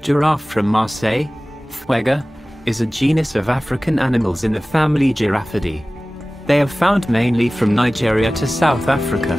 Giraffe from Marseille, Thwega, is a genus of African animals in the family Giraffidae. They are found mainly from Nigeria to South Africa.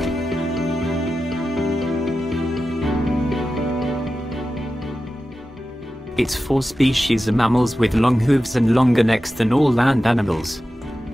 Its four species are mammals with long hooves and longer necks than all land animals.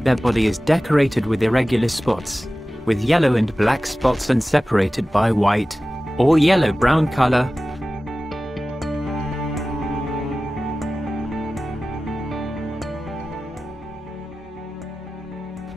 Their body is decorated with irregular spots, with yellow and black spots and separated by white, or yellow-brown color,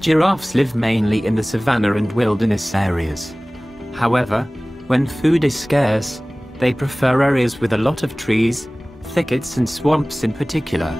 Giraffes live mainly in the savanna and wilderness areas. However, when food is scarce, they prefer areas with a lot of trees, thickets and swamps in particular.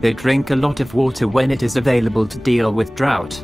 They drink a lot of water when it is available to deal with drought.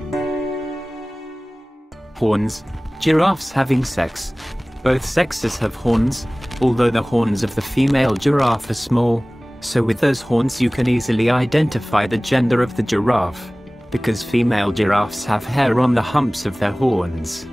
Horns. Giraffes having sex. Both sexes have horns, although the horns of the female giraffe are small, so with those horns you can easily identify the gender of the giraffe, because female giraffes have hair on the humps of their horns,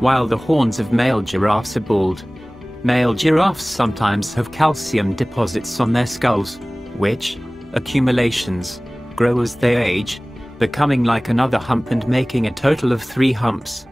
while the horns of male giraffes are bald. Male giraffes sometimes have calcium deposits on their skulls, which, accumulations, grow as they age, becoming like another hump and making a total of three humps.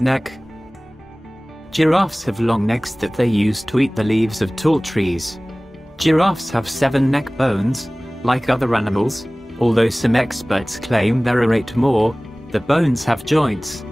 Neck Giraffes have long necks that they use to eat the leaves of tall trees. Giraffes have seven neck bones, like other animals, although some experts claim there are eight more, the bones have joints.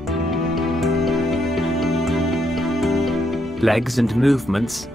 Legs and movements.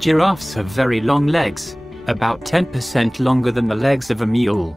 Giraffes have very long legs, about 10% longer than the legs of a mule.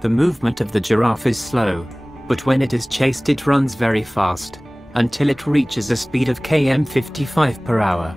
The movement of the giraffe is slow, but when it is chased it runs very fast until it reaches a speed of km 55 per hour.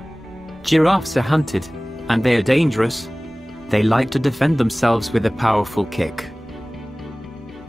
Giraffes are hunted, and they are dangerous. They like to defend themselves with a powerful kick.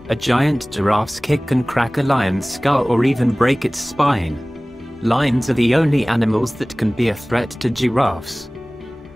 A giant giraffe's kick can crack a lion's skull or even break its spine. Lions are the only animals that can be a threat to giraffes.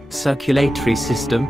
Circulatory system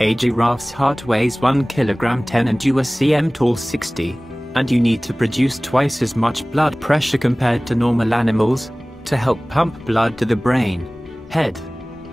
A giraffe's heart weighs 1 kg 10 and you are cm tall 60 and you need to produce twice as much blood pressure compared to normal animals to help pump blood to the brain, head.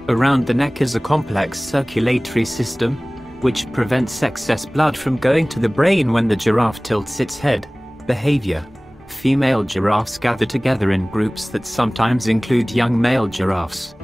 Around the neck is a complex circulatory system, which prevents excess blood from going to the brain when the giraffe tilts its head. Behavior Female giraffes gather together in groups that sometimes include young male giraffes.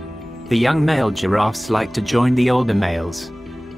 The young male giraffes like to join the older males.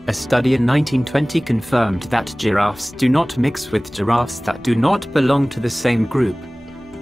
A study in 1920 confirmed that giraffes do not mix with giraffes that do not belong to the same group.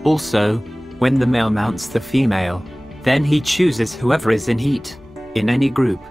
Also, when the male mounts the female, then he chooses whoever is in heat, in any group.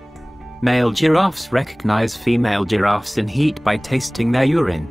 Male giraffes recognize female giraffes in heat by tasting their urine.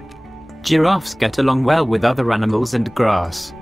Giraffes get along well with other animals and grass.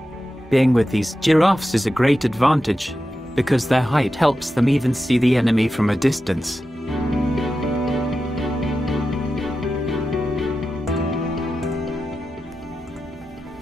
Being with these giraffes is a great advantage, because their height helps them even see the enemy from a distance.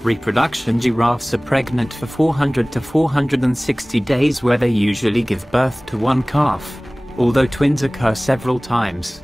Reproduction Giraffes are pregnant for 400 to 460 days where they usually give birth to one calf, although twins occur several times.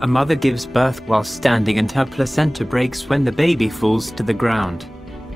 A mother gives birth while standing and her placenta breaks when the baby falls to the ground.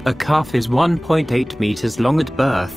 A calf is 1.8 meters long at birth.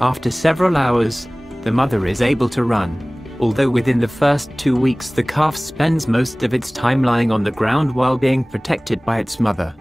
After several hours, the mother is able to run, although within the first two weeks the calf spends most of its time lying on the ground while being protected by its mother.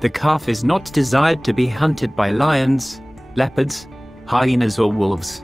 The calf is not desired to be hunted by lions, leopards, hyenas or wolves.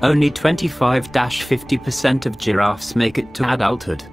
Only 25-50% of giraffes make it to adulthood.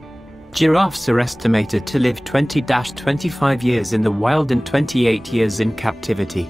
Giraffes are estimated to live 20-25 years in the wild and 28 years in captivity.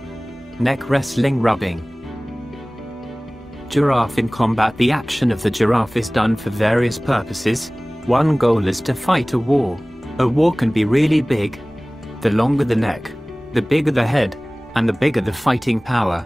Neck wrestling rubbing Giraffe in combat The action of the giraffe is done for various purposes. One goal is to fight a war. A war can be really big. The longer the neck, the bigger the head, and the bigger the fighting power.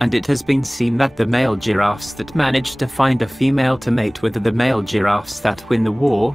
And it has been seen that the male giraffes that manage to find a female to mate with are the male giraffes that win the war.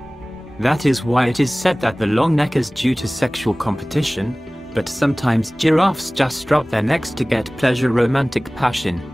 That is why it is said that the long neck is due to sexual competition, but sometimes giraffes just drop their necks to get pleasure romantic passion.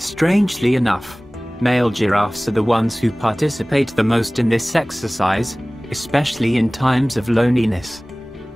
Strangely enough, Male giraffes are the ones who participate the most in this exercise, especially in times of loneliness.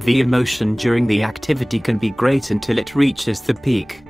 The emotion during the activity can be great until it reaches the peak.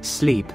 Sleep.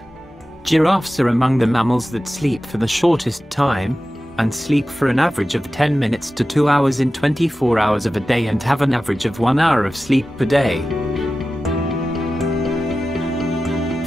Giraffes are among the mammals that sleep for the shortest time, and sleep for an average of 10 minutes to 2 hours in 24 hours of a day and have an average of 1 hour of sleep per day.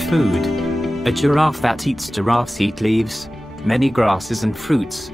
Food. A giraffe that eats giraffes eat leaves, many grasses and fruits.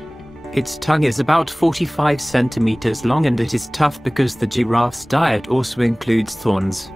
Its tongue is about 45 centimeters long and it is tough because the giraffe's diet also includes thorns.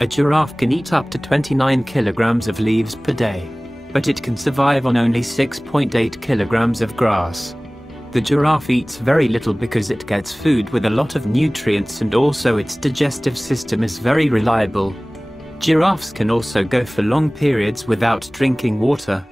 A giraffe can eat up to 29 kilograms of leaves per day but it can survive on only 6.8 kilograms of grass. The giraffe eats very little because it gets food with a lot of nutrients and also its digestive system is very reliable. Giraffes can also go for long periods without drinking water,